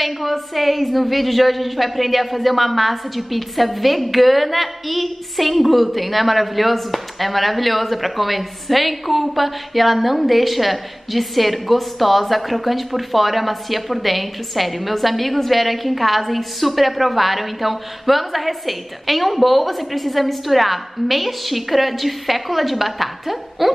bem com vocês? No vídeo de hoje a gente vai aprender a fazer uma massa de pizza vegana e sem glúten, não é maravilhoso? É maravilhoso, é pra comer sem culpa e ela não deixa de ser gostosa, crocante por fora, macia por dentro, sério. Meus amigos vieram aqui em casa e super aprovaram, então vamos à receita. Em um bowl você precisa misturar meia xícara de fécula de batata, um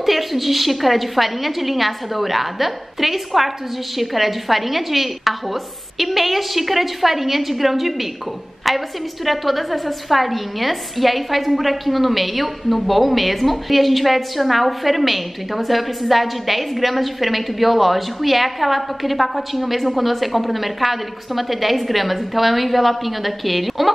terço de xícara de farinha de linhaça dourada, três quartos de xícara de farinha de arroz e meia xícara de farinha de grão de bico. Aí você mistura todas essas farinhas e aí faz um buraquinho no meio, no bowl mesmo, e a gente vai adicionar o fermento. Então você vai precisar de 10 gramas de fermento biológico e é aquela, aquele pacotinho mesmo quando você compra no mercado, ele costuma ter 10 gramas, então é um envelopinho daquele. Uma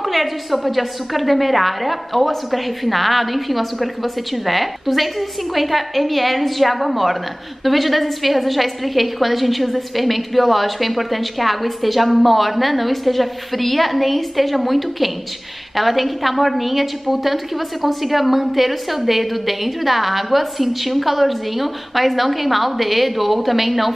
colher de sopa de açúcar demerara ou açúcar refinado, enfim, o açúcar que você tiver. 250 ml de água morna. No vídeo das esfirras eu já expliquei que quando a gente usa esse fermento biológico é importante que a água esteja morna, não esteja fria, nem esteja muito quente. Ela tem que estar tá morninha, tipo, tanto que você consiga manter o seu dedo dentro da água, sentir um calorzinho, mas não queimar o dedo ou também não,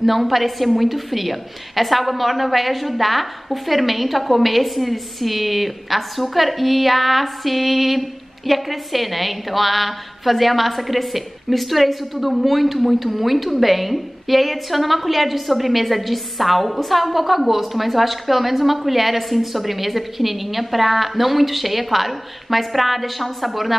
não parecer muito fria. Essa água morna vai ajudar o fermento a comer esse, esse açúcar e a se e a crescer, né? Então a fazer a massa crescer. Mistura isso tudo muito, muito, muito bem. E aí adiciona uma colher de sobremesa de sal. O sal é um pouco a gosto, mas eu acho que pelo menos uma colher assim de sobremesa pequenininha pra... Não muito cheia, claro, mas pra deixar um sabor na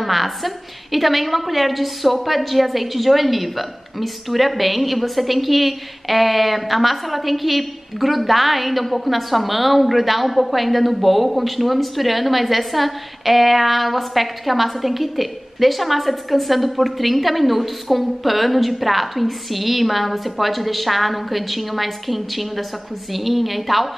massa. E também uma colher de sopa de azeite de oliva. Mistura bem e você tem que... É... A massa ela tem que grudar ainda um pouco na sua mão, grudar um pouco ainda no bowl. Continua misturando, mas essa é o aspecto que a massa tem que ter. Deixa a massa descansando por 30 minutos com um pano de prato em cima. Você pode deixar num cantinho mais quentinho da sua cozinha e tal.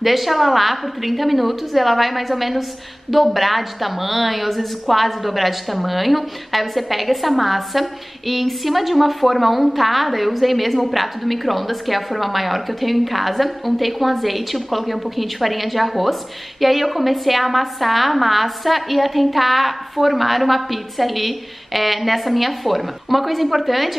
Deixa ela lá por 30 minutos, ela vai mais ou menos dobrar de tamanho, às vezes quase dobrar de tamanho. Aí você pega essa massa e em cima de uma forma untada, eu usei mesmo o prato do micro-ondas, que é a forma maior que eu tenho em casa. Untei com azeite, coloquei um pouquinho de farinha de arroz. E aí eu comecei a amassar a massa e a tentar formar uma pizza ali é, nessa minha forma. Uma coisa importante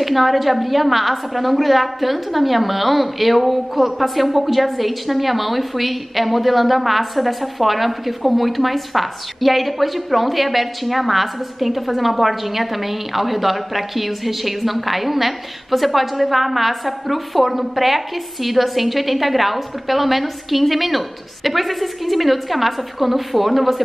é que na hora de abrir a massa, para não grudar tanto na minha mão, eu passei um pouco de azeite na minha mão e fui é, modelando a massa dessa forma, porque ficou muito mais fácil. E aí depois de pronta e abertinha a massa, você tenta fazer uma bordinha também ao redor para que os recheios não caiam, né? Você pode levar a massa pro forno pré-aquecido a 180 graus por pelo menos 15 minutos. Depois desses 15 minutos que a massa ficou no forno, você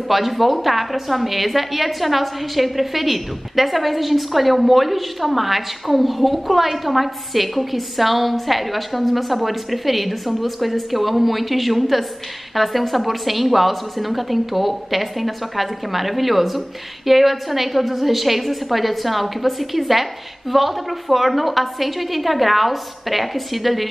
pode voltar para sua mesa e adicionar o seu recheio preferido. Dessa vez a gente escolheu molho de tomate com rúcula e tomate seco, que são, sério, acho que é um dos meus sabores preferidos. São duas coisas que eu amo muito e juntas elas têm um sabor sem igual. Se você nunca tentou, testa aí na sua casa que é maravilhoso. E aí eu adicionei todos os recheios, você pode adicionar o que você quiser. Volta pro forno a 180 graus, pré-aquecido ali,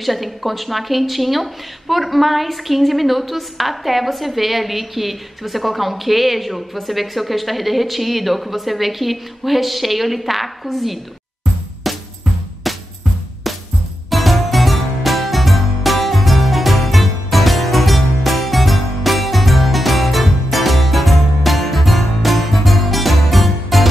já tem que continuar quentinho, por mais 15 minutos até você ver ali que se você colocar um queijo, que você vê que seu queijo tá derretido, ou que você vê que o recheio ele tá cozido.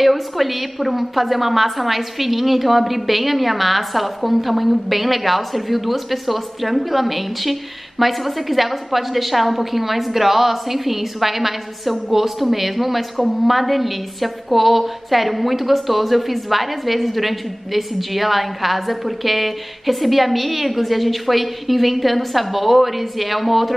Eu escolhi por fazer uma massa mais fininha, então eu abri bem a minha massa, ela ficou num tamanho bem legal, serviu duas pessoas tranquilamente. Mas se você quiser, você pode deixar ela um pouquinho mais grossa, enfim, isso vai mais do seu gosto mesmo, mas ficou uma delícia, ficou, sério, muito gostoso. Eu fiz várias vezes durante esse dia lá em casa, porque recebi amigos e a gente foi inventando sabores e é uma outra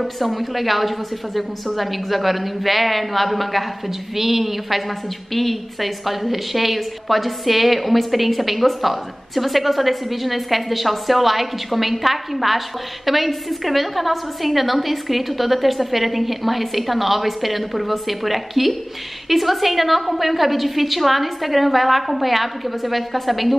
opção muito legal de você fazer com seus amigos agora no inverno, abre uma garrafa de vinho, faz massa de pizza, escolhe os recheios, pode ser uma experiência bem gostosa. Se você gostou desse vídeo, não esquece de deixar o seu like, de comentar aqui embaixo, também de se inscrever no canal se você ainda não tem inscrito, toda terça-feira tem uma receita nova esperando por você por aqui. E se você ainda não acompanha o Cabide Fit lá no Instagram, vai lá acompanhar porque você vai ficar sabendo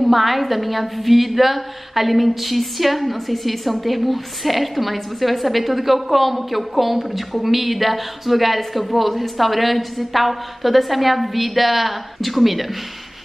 mais da minha vida alimentícia. Não sei se isso é um termo certo, mas você vai saber tudo que eu como, que eu compro de comida, os lugares que eu vou, os restaurantes e tal, toda essa minha vida de comida.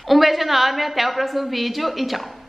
Um beijo enorme, até o próximo vídeo e tchau!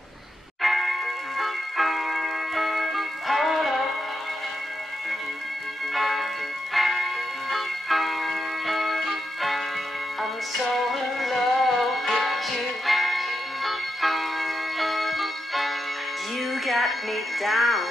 me down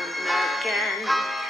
again.